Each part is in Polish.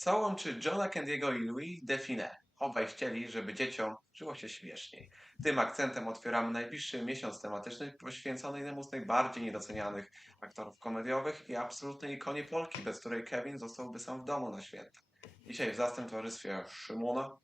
Co łączy Johna Candy'ego i Louis Define? Obaj chcieli, żeby dzieciom żyło się śmieszniej. Tym akcentem otwieramy najbliższy miesiąc tematyczny poświęcony jednemu z najbardziej niedocenianych aktorów komediowych i absolutnej ikonie Polki, bez której Kevin zostałby sam w domu na święta. Dzisiaj w zastęp towarzystwie Szymona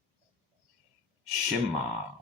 Siema.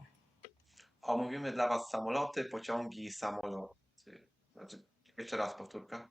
omówimy dla Was samoloty, pociągi, samoloty. Znaczy, jeszcze raz powtórka.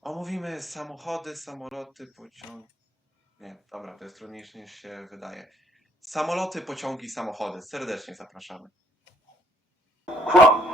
Omówimy samochody, samoloty, pociągi. Nie, dobra, to jest trudniejsze niż się wydaje. Samoloty, pociągi, samochody. Serdecznie zapraszamy. Crumb.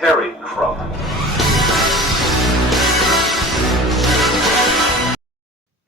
Harry Crumb.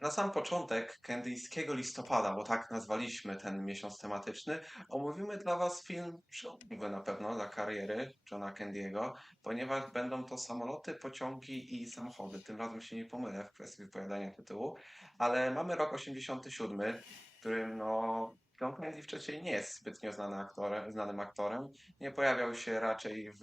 Na sam początek Candyjskiego listopada, bo tak nazwaliśmy ten miesiąc tematyczny, omówimy dla Was film przełomowy na pewno dla kariery Johna Candy'ego, ponieważ będą to samoloty, pociągi i samochody. Tym razem się nie pomylę w kwestii wypowiadania tytułu, ale mamy rok 87, w którym no, John Candy wcześniej nie jest zbytnio znany aktorem, znanym aktorem. Nie pojawiał się raczej w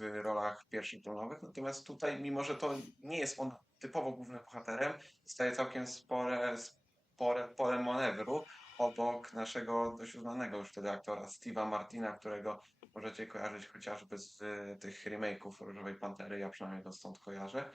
rolach pierwszoplanowych, natomiast tutaj, mimo że to nie jest on typowo głównym bohaterem, dostaje całkiem spore, spore pole manewru obok naszego dość uznanego już wtedy aktora Steve'a Martina, którego możecie kojarzyć chociażby z y, tych remake'ów Różowej Pantery, ja przynajmniej go stąd kojarzę.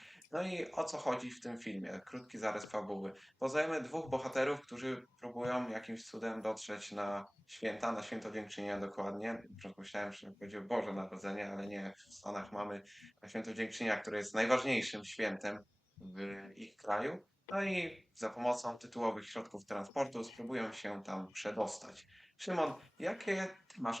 No i o co chodzi w tym filmie? Krótki zarys fabuły. Poznajemy dwóch bohaterów, którzy próbują jakimś cudem dotrzeć na święta, na święto dziękczynienia dokładnie. Myślałem, że będzie Boże Narodzenie, ale nie. W Stanach mamy święto dziękczynienia, które jest najważniejszym świętem w ich kraju. No i za pomocą tytułowych środków transportu spróbują się tam przedostać. Szymon, jakie ty masz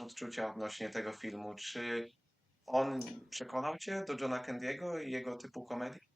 odczucia odnośnie tego filmu? Czy on przekonał cię do Johna Candy'ego i jego typu komedii?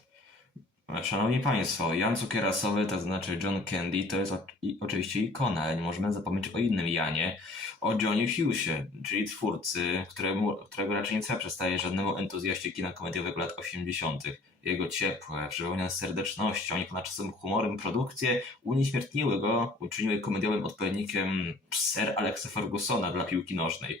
Szanowni Państwo, Jan Cukierasowy, to znaczy John Candy, to jest oczywiście ikona, ale nie możemy zapomnieć o innym Janie, o Johnie Hughesie, czyli twórcy, któremu, którego raczej nie trzeba przedstawiać żadnemu entuzjaście kina komediowego lat 80. Jego ciepłe, przepełnione serdecznością i ponadczasowym humorem produkcje unieśmiertniły go, uczyniły komediowym odpowiednikiem Sir Alexa Fergusona dla piłki nożnej.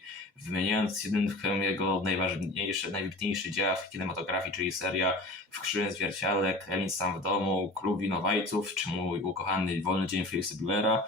Wymieniając jedynkę jego najważniejsze, najwybitniejszy dzieła w kinematografii, czyli seria w krzywym zwierciale, Kevin sam w domu, klub winowajców, czy mój ukochany wolny dzień Felixa Buellera.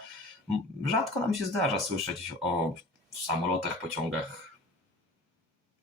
M- Rzadko nam się zdarza słyszeć o samolotach, pociągach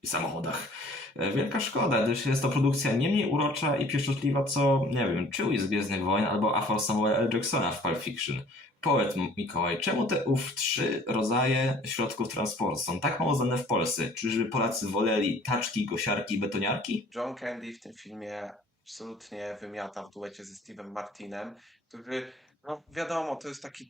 i samochodach. E, Wielka szkoda, gdyż jest to produkcja nie mniej urocza i pieszczotliwa co, nie wiem, Chewie z Gwiezdnych Wojen albo afor Samuela L. Jacksona w Pulp Fiction. Poet Mikołaj, czemu te ów trzy rodzaje środków transportu są tak mało znane w Polsce? Czyżby Polacy woleli taczki, gosiarki i betoniarki? John Candy w tym filmie absolutnie wymiata w duecie ze Steve'em Martinem, który, no wiadomo, to jest taki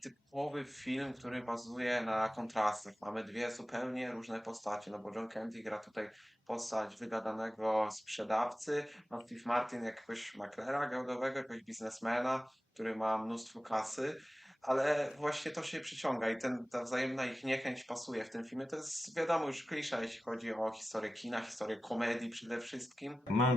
typowy film, który bazuje na kontrastach. Mamy dwie zupełnie różne postacie, no bo John Candy gra tutaj postać wygadanego sprzedawcy, no Steve Martin jakiegoś maklera giełdowego, jakiegoś biznesmena, który ma mnóstwo kasy. Ale właśnie to się przyciąga i ten, ta wzajemna ich niechęć pasuje w tym filmie. To jest wiadomo już klisza, jeśli chodzi o historię kina, historię komedii przede wszystkim. Mam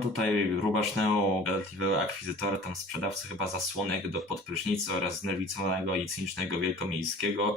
tutaj rubasznego, gadatliwego akwizytora, tam sprzedawcy chyba zasłonek do podprysznicy oraz znerwicowanego i cynicznego wielkomiejskiego.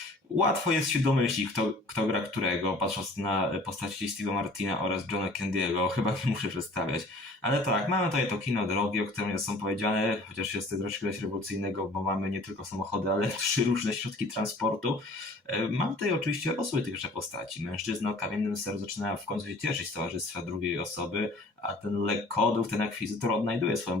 Łatwo jest się domyślić, kto, kto gra którego, patrząc na postaci Steve'a Martina oraz Johna Candy'ego. Chyba nie muszę przedstawiać. Ale tak, mamy tutaj to kino drogie, o którym są powiedziane, chociaż jest to troszkę coś rewolucyjnego, bo mamy nie tylko samochody, ale trzy różne środki transportu. E, Mam tutaj oczywiście rosły tychże postaci. Mężczyzna o kamiennym sercu zaczyna w końcu się cieszyć z towarzystwa drugiej osoby, a ten lek kodów, ten akwizytor odnajduje swoją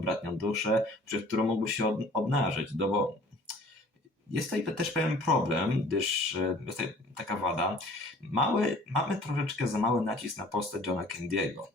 bratnią duszę, przed którą mógłby się obnażyć. No bo jest tutaj też pewien problem, gdyż e, jest tutaj taka wada. Mały, mamy troszeczkę za mały nacisk na postać Johna Candy'ego.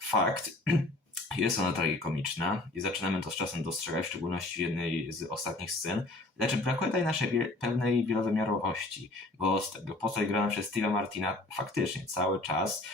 Fakt, jest ona tragikomiczna i zaczynamy to z czasem dostrzegać, w szczególności w jednej z ostatnich scen, lecz brakuje tutaj naszej wie, pewnej wielowymiarowości, bo postać grana przez Steve'a Martina faktycznie cały czas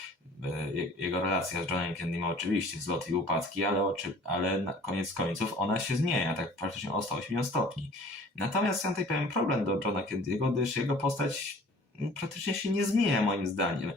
e, je- jego relacja z Johnem Candy ma oczywiście wzloty i upadki, ale, oczy, ale na koniec końców ona się zmienia, tak praktycznie o 180 stopni. Natomiast mam tutaj pewien problem do Johna Candy'ego, gdyż jego postać mm, praktycznie się nie zmienia moim zdaniem.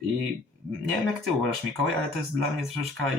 I nie wiem jak ty uważasz Mikołaj, ale to jest dla mnie troszeczkę,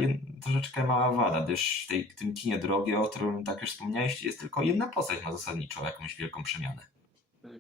troszeczkę mała wada, gdyż w tej, tym kinie drogie, o którym tak już wspomniałeś, jest tylko jedna postać ma zasadniczo jakąś wielką przemianę.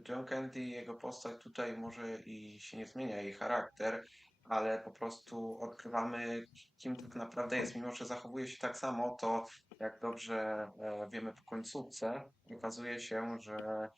John Candy, jego postać tutaj może i się nie zmienia, jej charakter, ale po prostu odkrywamy, kim tak naprawdę jest. Mimo, że zachowuje się tak samo, to jak dobrze e, wiemy po końcówce, okazuje się, że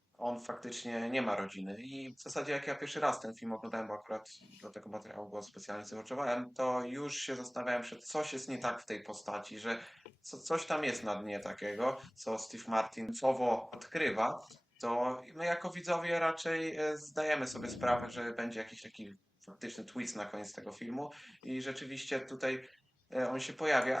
on faktycznie nie ma rodziny. I w zasadzie jak ja pierwszy raz ten film oglądałem, bo akurat do tego materiału go specjalnie zobaczywałem, to już się zastanawiałem, że coś jest nie tak w tej postaci, że co, coś tam jest na dnie takiego, co Steve Martin cowo odkrywa, to my jako widzowie raczej e, zdajemy sobie sprawę, że będzie jakiś taki faktyczny twist na koniec tego filmu i rzeczywiście tutaj e, on się pojawia,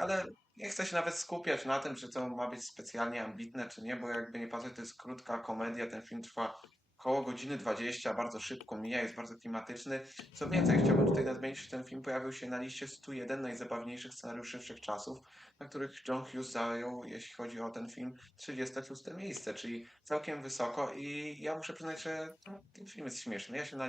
ale nie chcę się nawet skupiać na tym, czy to ma być specjalnie ambitne, czy nie, bo jakby nie patrzeć, to jest krótka komedia, ten film trwa około godziny 20, bardzo szybko mija, jest bardzo klimatyczny. Co więcej, chciałbym tutaj nadmienić, że ten film pojawił się na liście 101 najzabawniejszych scenariuszy wszechczasów, na których John Hughes zajął, jeśli chodzi o ten film, 36 miejsce, czyli całkiem wysoko i ja muszę przyznać, że no, ten film jest śmieszny. Ja się na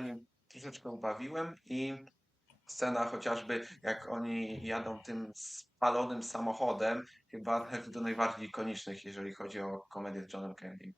nim troszeczkę ubawiłem i scena chociażby jak oni jadą tym spalonym samochodem, chyba do najbardziej ikonicznych, jeżeli chodzi o komedię z Johnem Candy.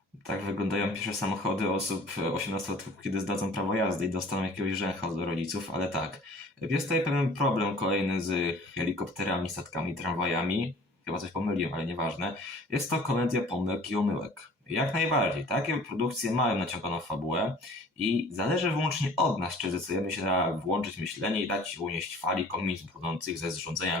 Tak wyglądają pierwsze samochody osób 18-latków, kiedy zdadzą prawo jazdy i dostaną jakiegoś rzęcha od rodziców, ale tak. Jest tutaj pewien problem kolejny z helikopterami, statkami, tramwajami. Chyba coś pomyliłem, ale nieważne. Jest to komedia pomyłek i omyłek. Jak najbardziej. Takie produkcje mają naciąganą fabułę i zależy wyłącznie od nas, czy zdecydujemy się na włączyć myślenie i dać unieść fali komizm płynących ze zrządzenia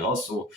losu.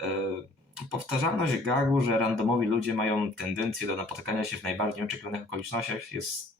Yy, powtarzalność gagu, że randomowi ludzie mają tendencję do napotykania się w najbardziej oczekiwanych okolicznościach jest,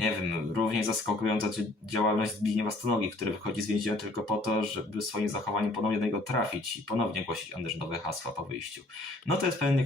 nie wiem, równie zaskakująca działalność Zbigniewa Stanogi, który wychodzi z więzienia tylko po to, żeby swoim zachowaniem ponownie do niego trafić i ponownie głosić undergroundowe hasła po wyjściu. No to jest pewien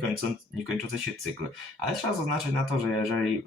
niekończący, się cykl. Ale trzeba zaznaczyć na to, że jeżeli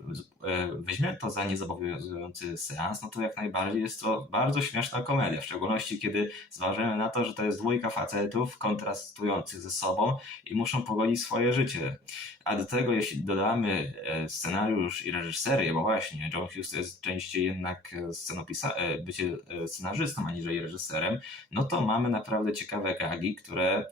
e, weźmiemy to za niezobowiązujący seans, no to jak najbardziej jest to bardzo śmieszna komedia, w szczególności kiedy zważymy na to, że to jest dwójka facetów kontrastujących ze sobą i muszą pogodzić swoje życie. A do tego, jeśli dodamy e, scenariusz i reżyserię, bo właśnie John Hughes jest częściej jednak e, scenopisa- e, bycie e, scenarzystą aniżeli reżyserem, no to mamy naprawdę ciekawe gagi, które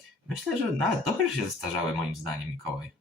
myślę, że nawet dobrze się zestarzały moim zdaniem, Mikołaj.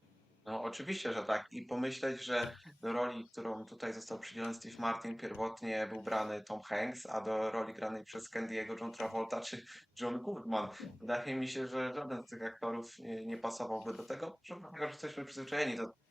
No oczywiście, że tak. I pomyśleć, że do roli, którą tutaj został przydzielony Steve Martin, pierwotnie był brany Tom Hanks, a do roli granej przez Candy'ego John Travolta czy John Goodman. Wydaje mi się, że żaden z tych aktorów nie, pasowałby do tego, że jesteśmy przyzwyczajeni do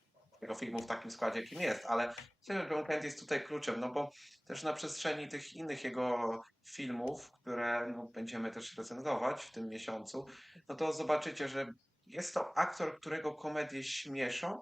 tego filmu w takim składzie, jakim jest, ale myślę, że jest tutaj kluczem, no bo też na przestrzeni tych innych jego filmów, które no, będziemy też recenzować w tym miesiącu, no to zobaczycie, że jest to aktor, którego komedie śmieszą,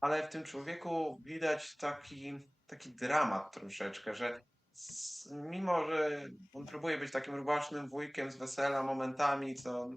ale w tym człowieku widać taki, taki dramat troszeczkę, że mimo, że on próbuje być takim rubasznym wujkiem z wesela momentami, co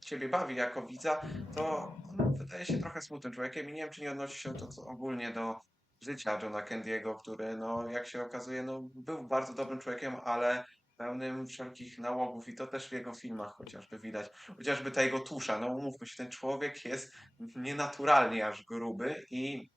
ciebie bawi jako widza, to on wydaje się trochę smutnym człowiekiem i nie wiem, czy nie odnosi się to ogólnie do życia Johna Candy'ego, który, no, jak się okazuje, no, był bardzo dobrym człowiekiem, ale pełnym wszelkich nałogów i to też w jego filmach chociażby widać. Chociażby ta jego tusza, no umówmy się, ten człowiek jest nienaturalnie aż gruby i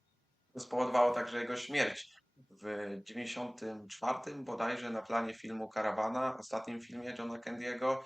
to spowodowało także jego śmierć w 94 bodajże na planie filmu Karawana, ostatnim filmie Johna Candy'ego.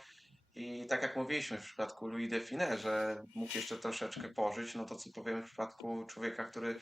I tak jak mówiliśmy w przypadku Louis Define, że mógł jeszcze troszeczkę pożyć, no to co powiemy w przypadku człowieka, który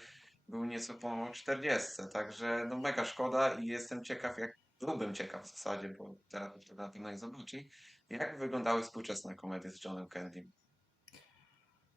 był nieco po 40. Także no mega szkoda i jestem ciekaw, jak byłbym ciekaw w zasadzie, bo teraz to na pewno nie zobaczy, jak wyglądały współczesne komedie z Johnem Candym.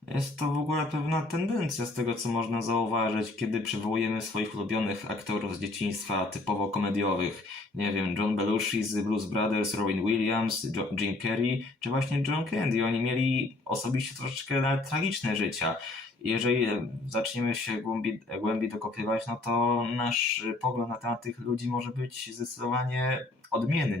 Jest to w ogóle pewna tendencja z tego, co można zauważyć, kiedy przywołujemy swoich ulubionych aktorów z dzieciństwa typowo komediowych. Nie wiem, John Belushi z Blues Brothers, Robin Williams, Jo- Jim Carrey, czy właśnie John Candy. Oni mieli osobiście troszeczkę nawet tragiczne życia. Jeżeli e, zaczniemy się głębiej, głębiej dokopywać, no to nasz pogląd na temat tych ludzi może być zdecydowanie odmienny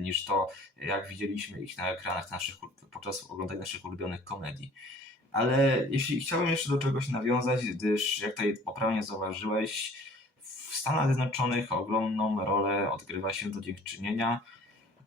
niż to, jak widzieliśmy ich na ekranach naszych, podczas oglądania naszych ulubionych komedii. Ale jeśli chciałbym jeszcze do czegoś nawiązać, gdyż jak tutaj poprawnie zauważyłeś, w Stanach Zjednoczonych ogromną rolę odgrywa się to dziękczynienia,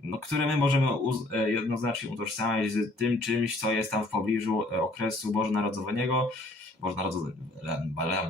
no, które my możemy e, jednoznacznie utożsamiać z tym czymś, co jest tam w pobliżu e, okresu bożonarodzowego,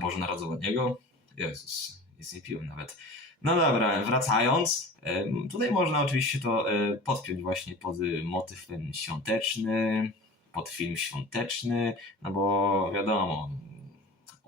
bożonarodzowego, Jezus, nic nie piłem nawet. No dobra, wracając, em, tutaj można oczywiście to e, podpiąć właśnie pod motyw świąteczny, pod film świąteczny, no bo wiadomo,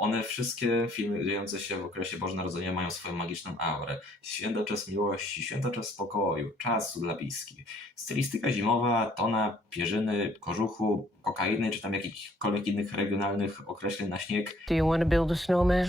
One wszystkie filmy dziejące się w okresie Bożego Narodzenia mają swoją magiczną aurę. Święto czas miłości, święto czas spokoju, czasu dla bliskich. Stylistyka zimowa, tona pierzyny, kożuchu, kokainy, czy tam jakichkolwiek innych regionalnych określeń na śnieg. Do you want to build a snowman?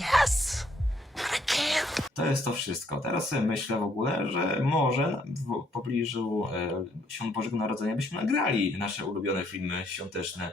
To jest to wszystko. Teraz myślę w ogóle, że może w pobliżu e, Świąt Bożego Narodzenia byśmy nagrali nasze ulubione filmy świąteczne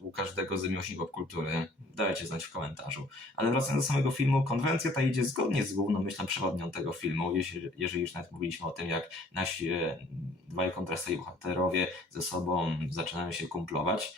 u każdego z miłośników popkultury. Dajcie znać w komentarzu. Ale wracając do samego filmu, konwencja ta idzie zgodnie z główną myślą przewodnią tego filmu, jeśli, jeżeli już nawet mówiliśmy o tym, jak nasi e, dwaj kontrastowi bohaterowie ze sobą zaczynają się kumplować.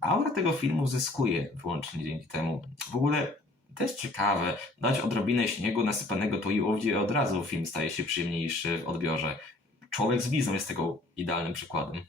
Aura tego filmu zyskuje wyłącznie dzięki temu. W ogóle jest ciekawe. Dać odrobinę śniegu nasypanego tu i ówdzie od razu film staje się przyjemniejszy w odbiorze. Człowiek z wizją jest tego idealnym przykładem.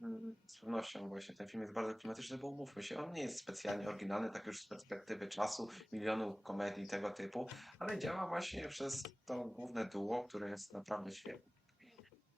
Mm, Z pewnością właśnie ten film jest bardzo klimatyczny, bo umówmy się, on nie jest specjalnie oryginalny, tak już z perspektywy czasu, milionu komedii tego typu, ale działa właśnie przez to główne duo, które jest naprawdę świetne.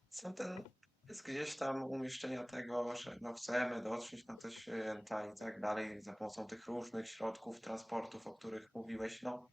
Sam ten jest gdzieś tam umieszczenia tego, że no chcemy dotrzeć na te święta i tak dalej za pomocą tych różnych środków transportów, o których mówiłeś, no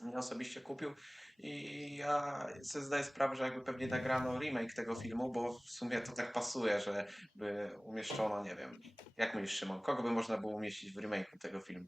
mnie osobiście kupił i ja sobie zdaję sprawę, że jakby pewnie nagrano remake tego filmu, bo w sumie to tak pasuje, że by umieszczono, nie wiem, jak myślisz Szymon, kogo by można było umieścić w remake'u tego filmu?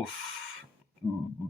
Uff.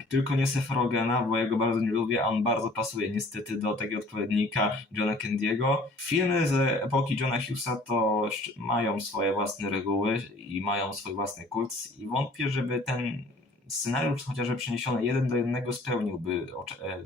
Tylko nie Seth Rogena, bo ja go bardzo nie lubię, a on bardzo pasuje niestety do tego odpowiednika Johna Candy'ego. Filmy z epoki Johna Hughesa to mają swoje własne reguły i mają swój własny kult i wątpię, żeby ten scenariusz chociażby przeniesiony jeden do jednego spełniłby e, e,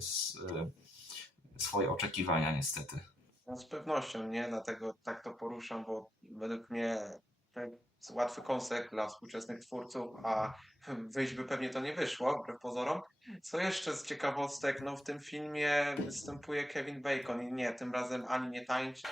swoje oczekiwania niestety. No z pewnością nie, dlatego tak to poruszam, bo według mnie łatwy kąsek dla współczesnych twórców, a wyjść by pewnie to nie wyszło, wbrew pozorom. Co jeszcze z ciekawostek, no w tym filmie występuje Kevin Bacon i nie, tym razem ani nie tańczy,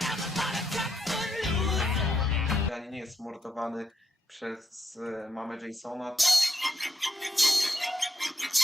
ani nie jest mordowany przez e, mamę Jasona,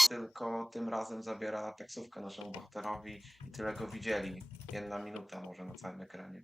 tylko tym razem zabiera taksówkę naszemu bohaterowi i tyle go widzieli. Jedna minuta może na całym ekranie.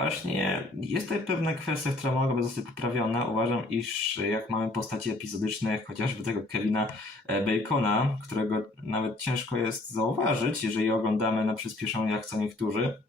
Właśnie jest tutaj pewna kwestia, która mogłaby zostać poprawiona. Uważam, iż jak mamy postaci epizodyczne, chociażby tego Kevina e, Bacona, którego nawet ciężko jest zauważyć, jeżeli oglądamy na przyspieszonym jak co niektórzy,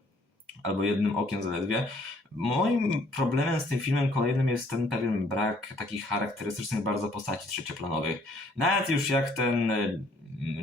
albo jednym okiem zaledwie. Moim problemem z tym filmem kolejnym jest ten pewien brak takich charakterystycznych bardzo postaci trzecioplanowych. Nawet już jak ten e,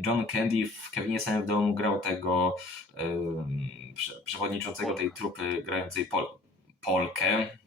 John Candy w Kevinie samym w domu grał tego prze- przewodniczącego tej trupy grającej pol, Polkę,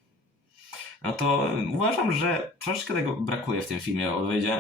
no to uważam, że troszeczkę tego brakuje w tym filmie.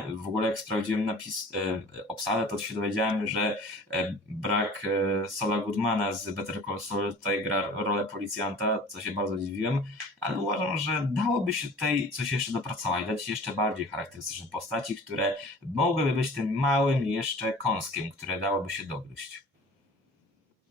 W ogóle jak sprawdziłem napis e, obsadę, to się dowiedziałem, że e, brak e, Sola Goodmana z Better Call Saul tutaj gra rolę policjanta, co się bardzo dziwiłem, ale uważam, że dałoby się tutaj coś jeszcze dopracować, dać jeszcze bardziej charakterystyczne postaci, które mogłyby być tym małym jeszcze kąskiem, które dałoby się dogryźć.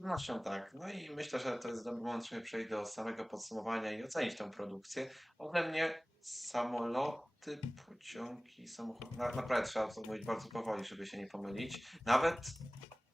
No się tak. No i myślę, że to jest dobry moment, żeby przejść do samego podsumowania i ocenić tę produkcję. Ode mnie samoloty, pociągi, samochody. Na, naprawdę trzeba to mówić bardzo powoli, żeby się nie pomylić. Nawet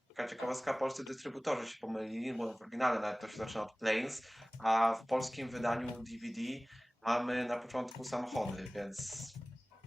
taka ciekawostka, polscy dystrybutorzy się pomylili, bo w oryginale nawet to się zaczyna od planes, a w polskim wydaniu DVD mamy na początku samochody, więc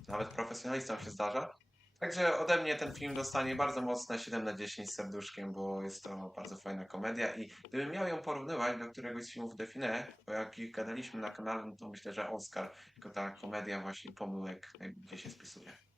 nawet profesjonalistom się zdarza. Także ode mnie ten film dostanie bardzo mocne 7 na 10 z serduszkiem, bo jest to bardzo fajna komedia i gdybym miał ją porównywać do któregoś z filmów Define, bo jak ich gadaliśmy na kanale, no to myślę, że Oscar jako ta komedia właśnie pomyłek najbardziej się spisuje.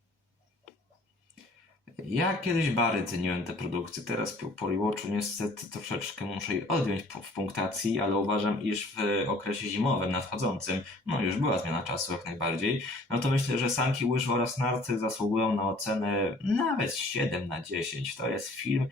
Ja kiedyś bardzo ceniłem te produkcje, teraz po, po rewatchu niestety troszeczkę muszę je odjąć w punktacji, ale uważam, iż w okresie zimowym nadchodzącym, no już była zmiana czasu jak najbardziej, no to myślę, że Sanki, Łyż oraz Narcy zasługują na ocenę nawet 7 na 10. To jest film,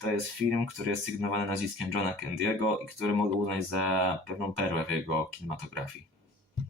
to jest film, który jest sygnowany nazwiskiem Johna Candy'ego i który mogę uznać za pewną perłę w jego kinematografii.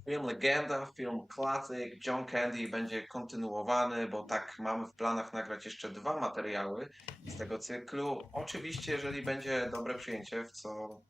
Film legenda, film klasyk, John Candy będzie kontynuowany, bo tak mamy w planach nagrać jeszcze dwa materiały z tego cyklu. Oczywiście, jeżeli będzie dobre przyjęcie, w co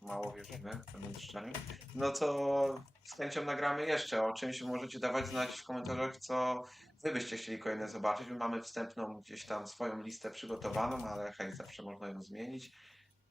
mało wierzymy, będę szczery, no to z chęcią nagramy jeszcze o czymś. Możecie dawać znać w komentarzach, co wy byście chcieli kolejne zobaczyć. My mamy wstępną gdzieś tam swoją listę przygotowaną, ale hej, zawsze można ją zmienić.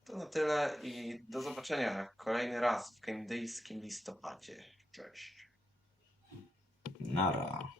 To na tyle i do zobaczenia kolejny raz w kendyjskim listopadzie. Cześć. Nara.